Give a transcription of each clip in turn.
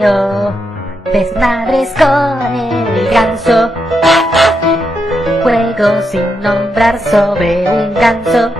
salseo, desmadres con el ganso. Juegos sin nombrar sobre un ganso.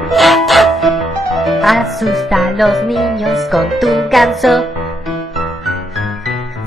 Asusta a los niños con tu ganso.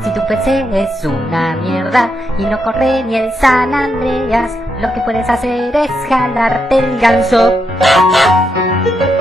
Si tu PC es una mierda y no corre ni el San Andreas, lo que puedes hacer es jalarte el ganso.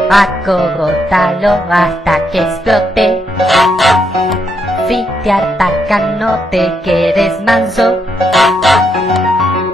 Acogótalo hasta que explote. Si te atacan no te quedes manso.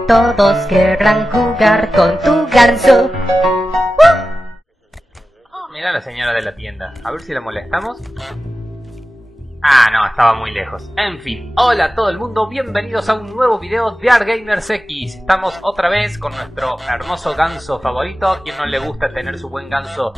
Todos querrán jugar con tu ganso. Mira la señora de la tienda. A ver si la molestamos. Ah, no, estaba muy lejos. En fin, hola a todo el mundo, bienvenidos a un nuevo video de Gamers X. Estamos otra vez con nuestro hermoso ganso favorito. A quien no le gusta tener su buen ganso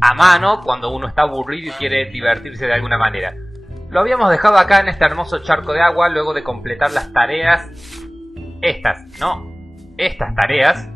a mano cuando uno está aburrido y quiere divertirse de alguna manera. Lo habíamos dejado acá en este hermoso charco de agua luego de completar las tareas. Estas, ¿no? Estas tareas.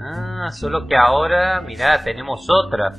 Ah, solo que ahora, mirá, tenemos otras.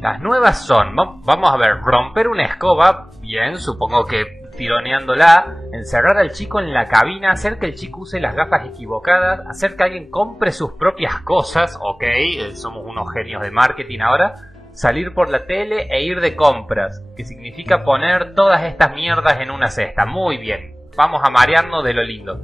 Las nuevas son, vamos a ver, romper una escoba, bien, supongo que tironeándola, encerrar al chico en la cabina, hacer que el chico use las gafas equivocadas, hacer que alguien compre sus propias cosas, ok, eh, somos unos genios de marketing ahora, salir por la tele e ir de compras, que significa poner todas estas mierdas en una cesta, muy bien, vamos a marearnos de lo lindo.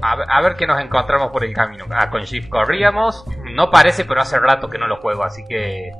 A, a ver qué nos encontramos por el camino. Ah, con Shift corríamos. No parece, pero hace rato que no lo juego, así que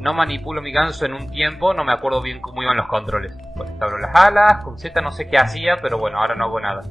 no manipulo mi ganso en un tiempo, no me acuerdo bien cómo iban los controles. Con esta abro las alas, con Z no sé qué hacía, pero bueno, ahora no hago nada.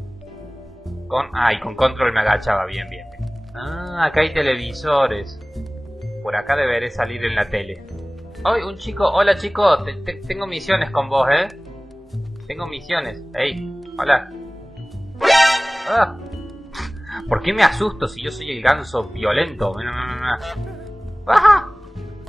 Con, ah, y con control me agachaba, bien, bien, bien. Ah, acá hay televisores. Por acá deberé salir en la tele. Hoy un chico, hola chico, te- te- tengo misiones con vos, eh. Tengo misiones. Ey, hola. Ah. ¿Por qué me asusto si yo soy el ganso violento? ¡Ajá!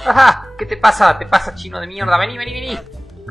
¡Ajá! ¿Qué te pasa? ¿Te pasa, chino de mierda? Vení, vení, vení.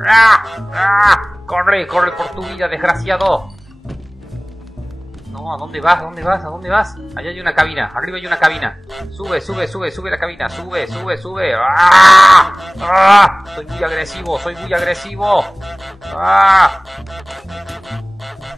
¡Ah! ¡Ah! Corre, corre por tu vida, desgraciado. No, ¿a dónde vas? ¿A dónde vas? ¿A dónde vas? Allá hay una cabina, arriba hay una cabina. Sube, sube, sube, sube la cabina. Sube, sube, sube. ¡Ah! ¡Ah! Soy muy agresivo, soy muy agresivo. ¡Ah!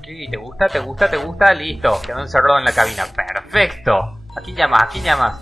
Sí, ¿te gusta? ¿Te gusta? ¿Te gusta? Listo, quedó encerrado en la cabina. Perfecto. ¿A quién llamas? ¿A quién llamas?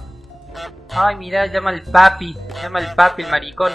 Ay, mira, llama al papi. Llama al papi, el maricón.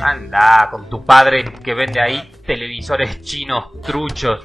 Anda, con tu padre que vende ahí televisores chinos truchos.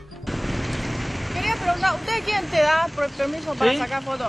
Preguntar, ¿usted quién te da per- permiso para ¿Sí? sacar fotos?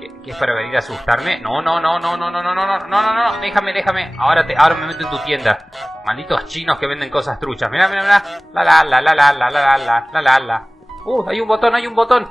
¿Qué, qué es para venir a asustarme? No, no, no, no, no, no, no, no, no, no, no, no, déjame, déjame. Ahora te, ahora me meto en tu tienda. Malditos chinos que venden cosas truchas. Mira, mira, mira. La la la la la la la la la la la la. Uh, hay un botón, hay un botón.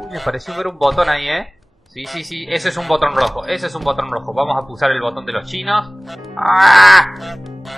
Uy, me pareció ver un botón ahí, eh. Sí, sí, sí, ese es un botón rojo, ese es un botón rojo. Vamos a pulsar el botón de los chinos. ¡Ah!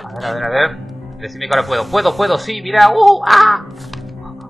A ver, a ver, a ver. Decime que ahora puedo. Puedo, puedo, sí, mira. ¡Uh! ¡Ah!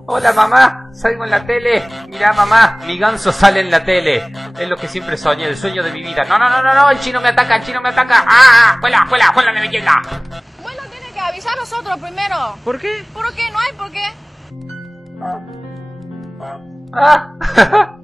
Hola mamá, salgo en la tele. Mira mamá, mi ganso sale en la tele. Es lo que siempre soñé, el sueño de mi vida. No, no, no, no, no, el chino me ataca, el chino me ataca. ¡Ah! ¡Fuera, fuera, fuera de mi tienda! Bueno, tiene que avisar a nosotros primero. ¿Por qué? ¿Por qué? ¿No hay por qué? ¡Ah!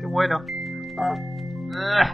¡Qué bueno! Ah.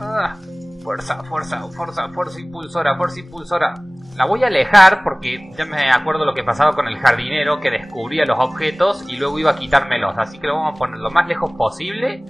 Ah. Fuerza, fuerza, fuerza, fuerza impulsora, fuerza impulsora. La voy a alejar porque ya me acuerdo lo que pasaba con el jardinero que descubría los objetos y luego iba a quitármelos. Así que lo vamos a poner lo más lejos posible.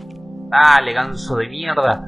Dale, ganso de mierda.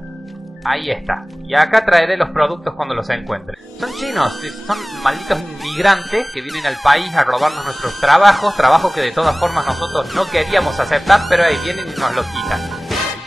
Ahí está. Y acá traeré los productos cuando los encuentre. Son chinos, son malditos inmigrantes que vienen al país a robarnos nuestros trabajos, trabajos que de todas formas nosotros no queríamos aceptar, pero ahí vienen y nos los quitan.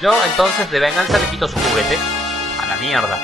Yo entonces de venganza le quito su juguete. A la mierda.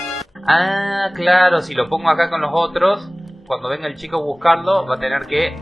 Ah, claro, si lo pongo acá con los otros, cuando venga el chico a buscarlo, va a tener que...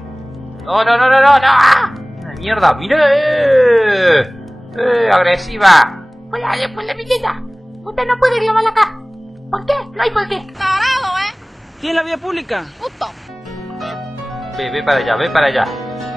No, no, no, no, no, no. ¡La mierda! ¡Mire! ¡Eh! ¡Eh! ¡Agresiva! Hola, después de mi tienda. Usted no puede llamar acá. ¿Por qué? No hay por qué. Tarado, ¿eh? ¿Tiene la vía pública? Puto. Ve, ve para allá, ve para allá.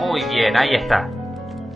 Muy bien, ahí está.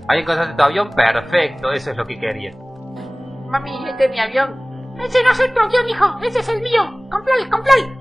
¿Ahí encontraste tu avión? Perfecto, eso es lo que quería. Mami, este es mi avión. Ese no es tu avión, hijo. Ese es el mío. Comprale, comprale.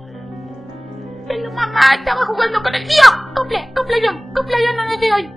Pero mamá, estaba jugando con el mío. Comple, comple avión. Comple avión no de hoy.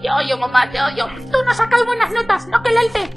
Te odio, mamá, te odio. Tú no sacas buenas notas, no que el alte.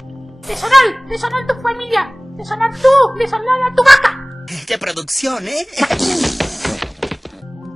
Deshonor, deshonor tu familia. Deshonor tú, deshonor a tu vaca. ¡Qué producción, eh!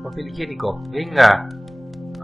Papel higiénico, venga.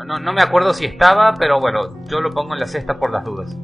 No, no me acuerdo si estaba, pero bueno, yo lo pongo en la cesta por las dudas.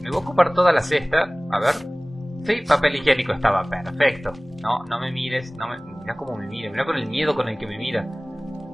Me voy a ocupar toda la cesta. A ver. Sí, papel higiénico estaba, perfecto. No, no me mires, no me... Mira cómo me mira, mira con el miedo con el que me mira.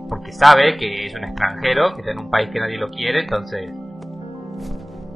Porque sabe que es un extranjero, que está en un país que nadie lo quiere, entonces...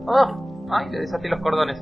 ¡Oh! ¡Ay, le desaté los cordones!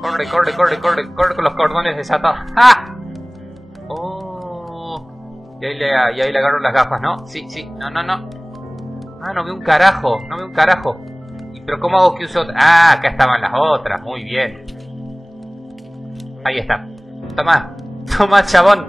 Corre, corre, corre, corre, corre con los cordones desatados. ¡Ah! ¡Oh! Y ahí, le, y ahí le agarro las gafas, ¿no? Sí, sí, no, no, no. Ah, no veo un carajo, no veo un carajo. ¿Y pero cómo hago que otra? Ah, acá estaban las otras, muy bien. Ahí está. Toma, toma, chabón.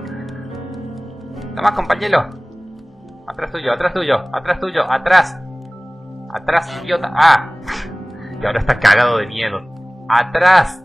Toma, compañero. Atrás tuyo, atrás tuyo, atrás tuyo, atrás. Atrás, idiota. Ah. Y ahora está cagado de miedo. Atrás.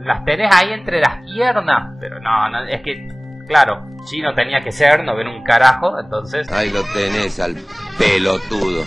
Las tenés ahí entre las piernas. Pero no, no, es que, claro, chino tenía que ser, no ven un carajo, entonces... Ahí lo tenés al pelotudo.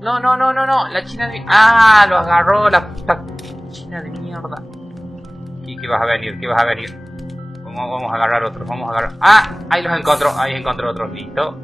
No, no, no, no, no, la china de... Ah, lo agarró la puta china de mierda. ¿Y qué vas a venir? ¿Qué vas a venir? Vamos a agarrar otros, vamos a agarrar... ¡Ah! Ahí los encontró, ahí encontró otros, listo.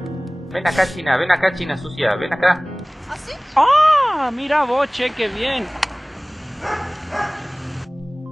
Ven acá, China, ven acá, China sucia, ven acá. ¡Ah! ¡Ah! Mira vos, che, qué bien.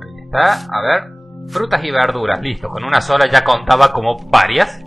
Ahí está, a ver. Frutas y verduras, listo. Con una sola ya contaba como varias.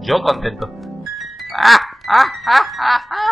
Yo contento. ¡Ah! ¡Ah! ¡Ah! ¡Ah! ¡Ah!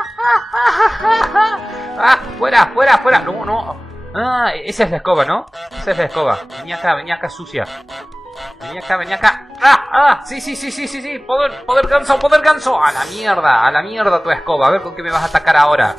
¡Ah! ¡Ah! ¡Fuera! ¡Fuera! ¡Fuera! No, no. Ah, esa es la escoba, ¿no? Esa es la escoba. Venía acá, venía acá sucia. Vení acá, vení acá. ¡Ah! ¡Ah! Sí, sí, sí, sí, sí, sí. Poder, poder ganso, poder ganso. A la mierda, a la mierda tu escoba. A ver con qué me vas a atacar ahora.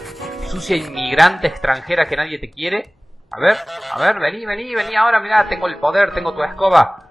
Sucia inmigrante extranjera que nadie te quiere. A ver, a ver, vení, vení, vení ahora, mirá, tengo el poder, tengo tu escoba.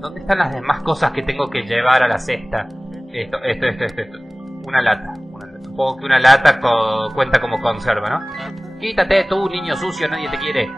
¿Dónde están las demás cosas que tengo que llevar a la cesta? Esto, esto, esto, esto, esto. Una lata. Una lata. Supongo que una lata co- cuenta como conserva, ¿no? Quítate tú, niño sucio, nadie te quiere.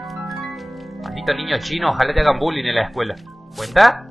Maldito niño chino, ojalá te hagan bullying en la escuela. ¿Cuenta?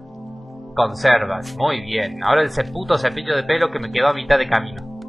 Conservas, muy bien. Ahora el puto cepillo de pelo que me quedó a mitad de camino.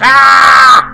¡Ah!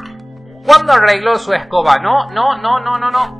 ¿Cuándo arregló su escoba? No, no, no, no, no, no.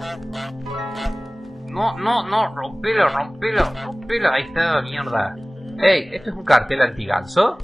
No, no, no, rompelo, rompelo, rompelo. Ahí está, mierda. Ey, ¿esto es un cartel antiganso?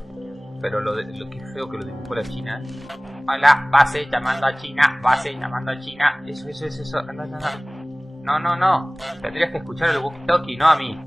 Pero lo, de, lo que feo que lo dibujó la China. Hola, base llamando a China, base llamando a China. Eso, eso, eso, eso. Anda, anda. No, no, no. Tendrías que escuchar el walkie-talkie, no a mí.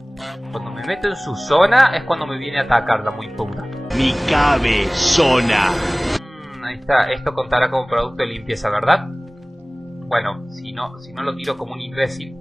Cuando me meto en su zona es cuando me viene a atacar la muy puta. Mi cabezona. Mm, ahí está, esto contará como producto de limpieza, ¿verdad? Bueno, si no, si no lo tiro como un imbécil.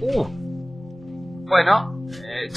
Uh. Bueno, eh,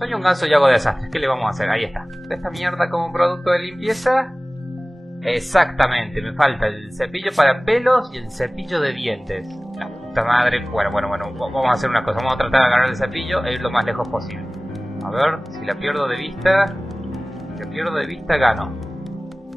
soy un ganso y hago desastres. ¿Qué le vamos a hacer? Ahí está. ¿Esta mierda como producto de limpieza? Exactamente, me falta el cepillo para pelos y el cepillo de dientes. La puta madre. Bueno, bueno, bueno, vamos a hacer una cosa. Vamos a tratar de agarrar el cepillo e ir lo más lejos posible. A ver, si la pierdo de vista. Si la pierdo de vista, gano.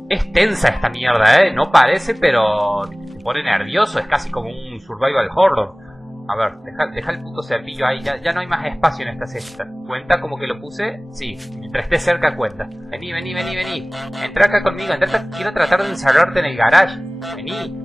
Es tensa esta mierda, ¿eh? No parece, pero te pone nervioso. Es casi como un survival horror. A ver, deja, el puto cepillo ahí. Ya, no hay más espacio en esta cesta. ¿Cuenta como que lo puse? Sí. Mientras esté cerca, cuenta. Vení, vení, vení, vení. Entra acá conmigo. Entra. Quiero tratar de encerrarte en el garage. Vení.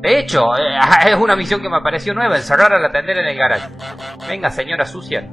De hecho, eh, es una misión que me pareció nueva. Encerrar a la tendera en el garage. Venga, señora sucia.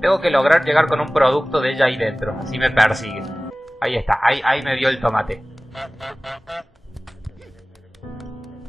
Tengo que lograr llegar con un producto de ella ahí dentro. Así me persigue. Ahí está, ahí, ahí me dio el tomate.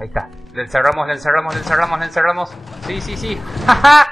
Ahí está. Le encerramos, le encerramos, le encerramos, le encerramos. Sí, sí, sí. ¡Ja,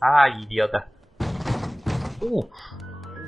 Ay, idiota. Uh,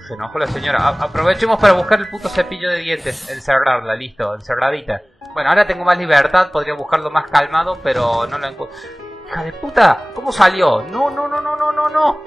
se enojó la señora. Aprovechemos para buscar el puto cepillo de dientes. Encerrarla, listo, encerradita. Bueno, ahora tengo más libertad, podría buscarlo más calmado, pero no lo encuentro. ¡Hija de puta! ¿Cómo salió? No, no, no, no, no, no, no.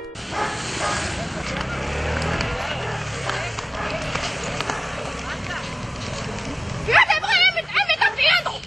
¡Fíjate, porque él me, él me está pegando!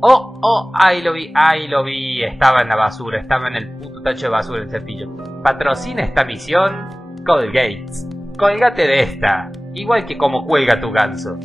Oh, oh, ahí lo vi, ahí lo vi. Estaba en la basura, estaba en el puto tacho de basura el cepillo. Patrocina esta misión Colgates. Colgate de esta, igual que como cuelga tu ganso.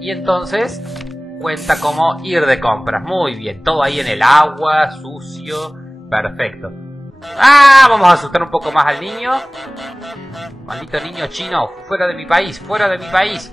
Y entonces cuenta como ir de compras. Muy bien, todo ahí en el agua, sucio, perfecto. ¡Ah! Vamos a asustar un poco más al niño. Maldito niño chino, fuera de mi país, fuera de mi país.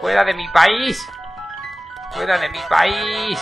Fuera de mi país. Fuera de mi país.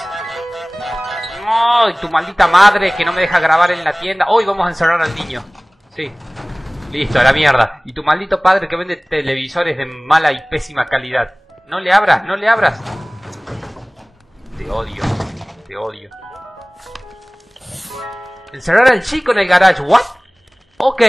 ¡Ay, tu maldita madre que no me deja grabar en la tienda! Hoy vamos a encerrar al niño. Sí. Listo, a la mierda. Y tu maldito padre que vende televisores de mala y pésima calidad. No le abras, no le abras. Te odio, te odio. Encerrar al chico en el garage, ¿what? Ok.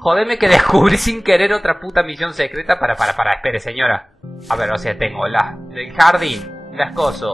Jodeme que descubrí sin querer otra puta misión secreta para, para, para, espere señora. A ver, o sea, tengo la del jardín, las cosas,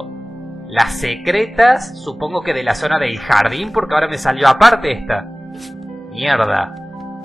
las secretas, supongo que de la zona del jardín, porque ahora me salió aparte esta. Mierda.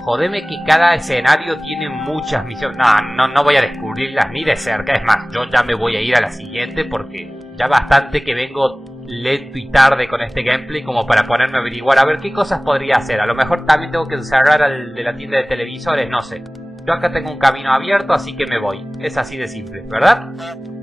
Jodeme que cada escenario tiene muchas misiones. No, no, no voy a descubrirlas ni de cerca. Es más, yo ya me voy a ir a la siguiente porque ya bastante que vengo lento y tarde con este gameplay como para ponerme a averiguar a ver qué cosas podría hacer. A lo mejor también tengo que encerrar al de la tienda de televisores, no sé. Yo acá tengo un camino abierto, así que me voy. Es así de simple, ¿verdad?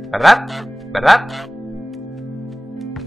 ¿Verdad? ¿Verdad?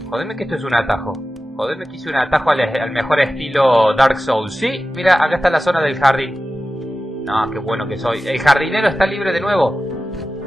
Jodeme que esto es un atajo. Jodeme que hice un atajo al, mejor estilo Dark Souls. Sí, mira, acá está la zona del jardín. No, qué bueno que soy. El jardinero está libre de nuevo.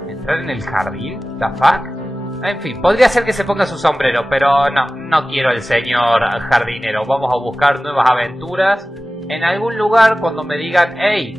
¿Entrar en el jardín? ¿The fuck? En fin, podría ser que se ponga su sombrero, pero no, no quiero el señor jardinero. Vamos a buscar nuevas aventuras en algún lugar cuando me digan, hey,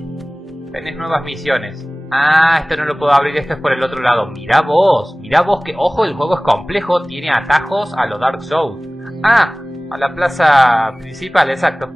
tenés nuevas misiones. Ah, esto no lo puedo abrir, esto es por el otro lado. Mira vos, mira vos que, ojo, el juego es complejo, tiene atajos a lo Dark Souls. Ah, a la plaza principal, exacto.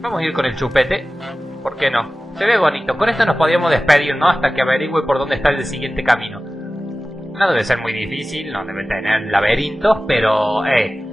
Vamos a ir con el chupete, ¿por qué no? Se ve bonito, con esto nos podríamos despedir, ¿no? Hasta que averigüe por dónde está el siguiente camino. No debe ser muy difícil, no debe tener laberintos, pero eh,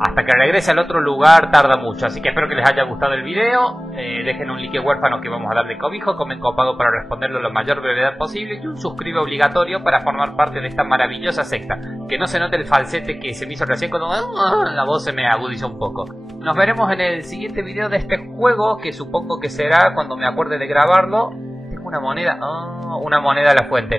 hasta que regrese al otro lugar tarda mucho. Así que espero que les haya gustado el video. Eh, dejen un like huérfano que vamos a darle cobijo. Comen copado para responderlo lo mayor brevedad posible. Y un suscribe obligatorio para formar parte de esta maravillosa secta. Que no se note el falsete que se me hizo recién cuando ah, la voz se me agudizó un poco. Nos veremos en el siguiente video de este juego. Que supongo que será cuando me acuerde de grabarlo. Tengo una moneda. Ah, una moneda a la fuente,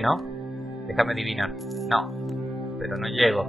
¿no? Déjame adivinar. No. Pero no llego.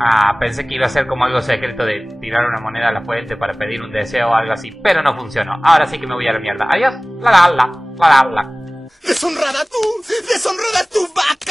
Ah, pensé que iba a ser como algo secreto de tirar una moneda a la fuente para pedir un deseo o algo así, pero no funcionó. Ahora sí que me voy a la mierda. Adiós. La la la, la la la. ¡Deshonrada tú! ¡Deshonrada tu vaca!